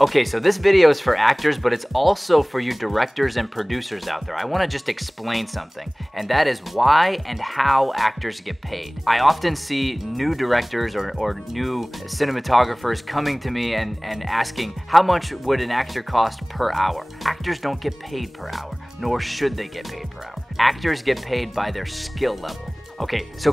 Okay, so this video is for actors, but it's also for you directors and producers out there. I wanna just explain something, and that is why and how actors get paid. I often see new directors or, or new cinematographers coming to me and, and asking, how much would an actor cost per hour? Actors don't get paid per hour, nor should they get paid per hour. Actors get paid by their skill level. Okay, so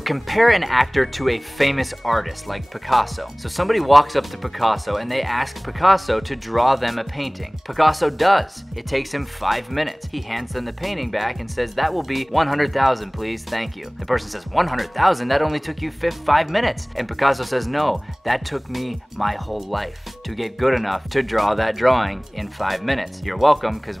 compare an actor to a famous artist like Picasso. So somebody walks up to Picasso and they ask Picasso to draw them a painting. Picasso does. It takes him five minutes. He hands them the painting back and says, that will be 100,000 please, thank you. The person says, 100,000? That only took you five minutes. And Picasso says, no, that took me my whole life to get good enough to draw that drawing in five minutes. You're welcome, because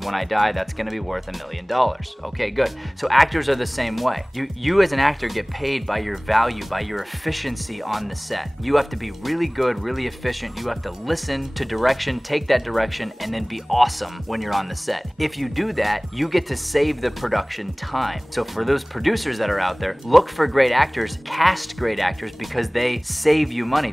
when I die, that's gonna be worth a million dollars. Okay, good. So actors are the same way. You, you as an actor get paid by your value, by your efficiency on the set. You have to be really good, really efficient. You have to listen to direction, take that direction, and then be awesome when you're on the set. If you do that, you get to save the production time. So for those producers that are out there, look for great actors, cast great actors because they save you money.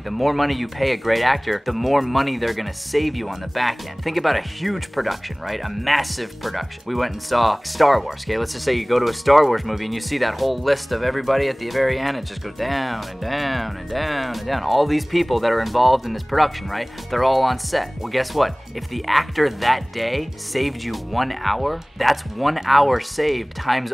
The more money you pay a great actor, the more money they're gonna save you on the back end. Think about a huge production, right? A massive production. We went and saw Star Wars, okay? Let's just say you go to a Star Wars movie and you see that whole list of everybody everybody at the very end, it just goes down and down and down and down. All these people that are involved in this production, right? They're all on set. Well, guess what? If the actor that day saved you one hour, that's one hour saved times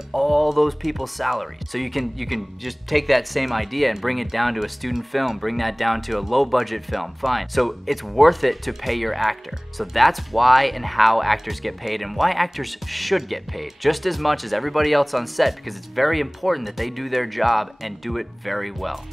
all those people's salaries. So you can you can just take that same idea and bring it down to a student film, bring that down to a low budget film, fine. So it's worth it to pay your actor. So that's why and how actors get paid and why actors should get paid just as much as everybody else on set because it's very important that they do their job and do it very well.